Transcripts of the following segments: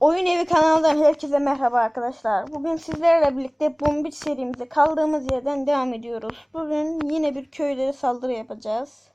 Oyun Evi kanalından herkese merhaba arkadaşlar. Bugün sizlerle birlikte Bombit serimize kaldığımız yerden devam ediyoruz. Bugün yine bir köylere saldırı yapacağız.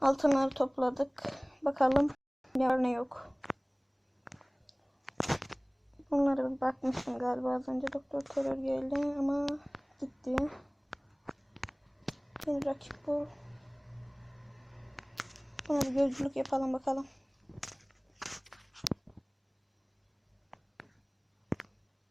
Altınları topladık. Bakalım ne var ne yok. Bunlara bir bakmıştım galiba az önce doktor terör geldi ama gitti. Yeni rakip bu. Buna bir gözcülük yapalım bakalım.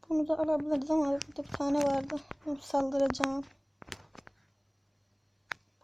Bunu da alabiliriz ama burada bir tane vardı. Bunu saldıracağım.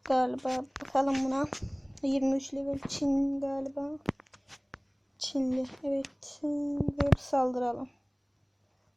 Galiba bakalım buna. 23 level Çin galiba. Çinli. Evet. Böyle saldıralım.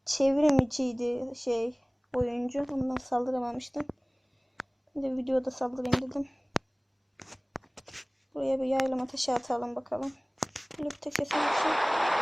Çevrim içiydi şey oyuncu. Ondan saldıramamıştım. De videoda saldırayım dedim. Buraya bir yaylım ateşi atalım bakalım. Böyle bir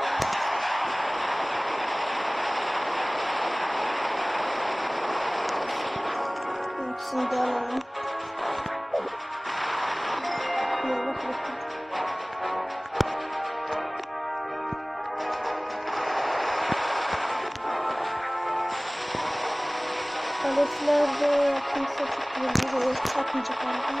Paletlerde kimse çok bilmiyor. Atmayacak abi.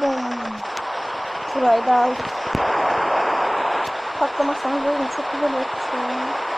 Bom. Şurayı da aldık. Patlamasanız oğlum çok güzel yapmış ya.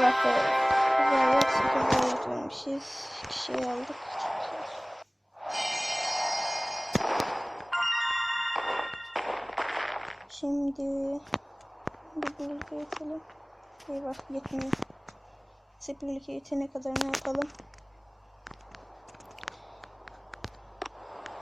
Zaten güzel yapsak güzel yapmamışız. İki şey aldık. Şimdi bir birlikte yetelim. Eyvah yetmiyor. Sepirlik yetene kadar ne yapalım?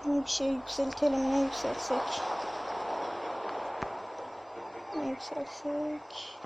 Bir şey yükseltelim. Ne yükseltsek? Ne yükseltsek?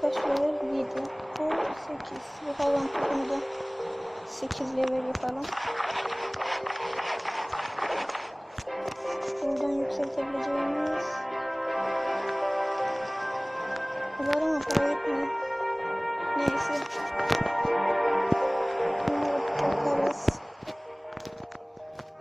Kaç level? 7. Bu 8. Bu havan topunu da 8 level yapalım. Bakarız.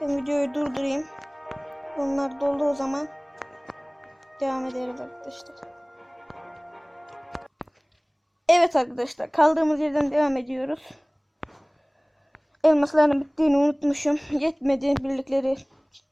Ben videoyu durdurayım. Bunlar doldu o zaman. Devam ederiz arkadaşlar. Evet arkadaşlar kaldığımız yerden devam ediyoruz. Elmasların bittiğini unutmuşum. Yetmedi birlikleri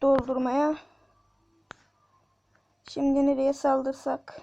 doldurmaya. Şimdi nereye saldırsak?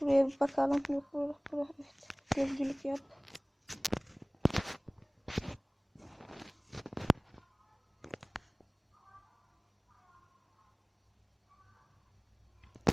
Buraya bir bakalım. Yok bura, bura. Evet. Gözcülük yap.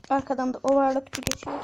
Arkadan da overlockçu geçiyor.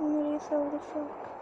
Nereye saldırsak?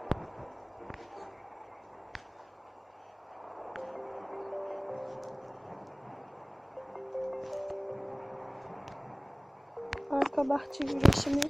Arka bahçe güreşimi.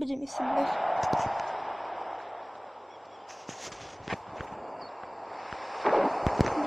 Bizim isimler.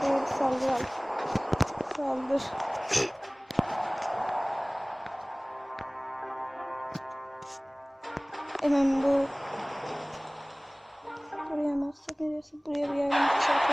Doğru saldıralım. Saldır. Hemen bu buraya mı atsak neresi? Buraya bir yerden atsak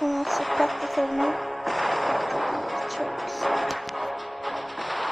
patlatalım. Patlatalım. Çok güzel.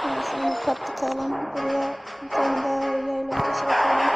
Neyse onu patlatalım. Buraya bir tane daha öyle ateş atalım.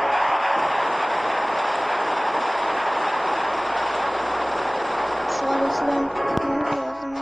Şu arasından tutmamız lazım.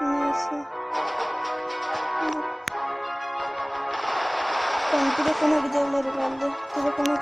Neyse. Tamam direkt ona giderler herhalde. Direkt ona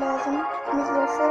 lazım. Bizlerse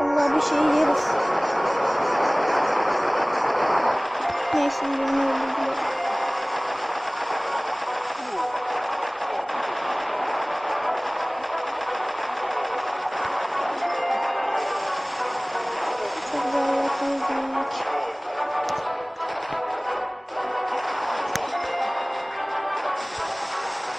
Allah bir şey yeriz. Neyse birini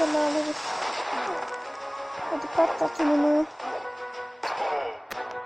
İnşallah alırız. Hadi patlatın onu.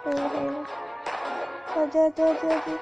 Eyvah eyvah. Hadi hadi hadi hadi.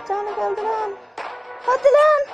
Bir tane kaldı lan. Hadi lan.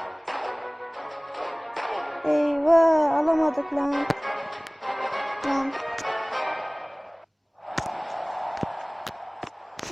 Eyvah alamadık lan. Lan.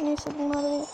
Neyse bunları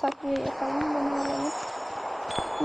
takviye yapalım. Bunu alalım.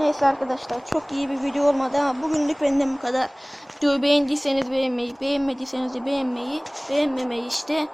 Neyse arkadaşlar çok iyi bir video olmadı ama bugünlük benden bu kadar. Videoyu beğendiyseniz beğenmeyi, beğenmediyseniz de beğenmeyi, beğenmemeyi işte.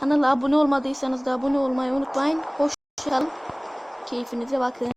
Kanala abone olmadıysanız da abone olmayı unutmayın. Hoşçakalın. Keyfinize bakın.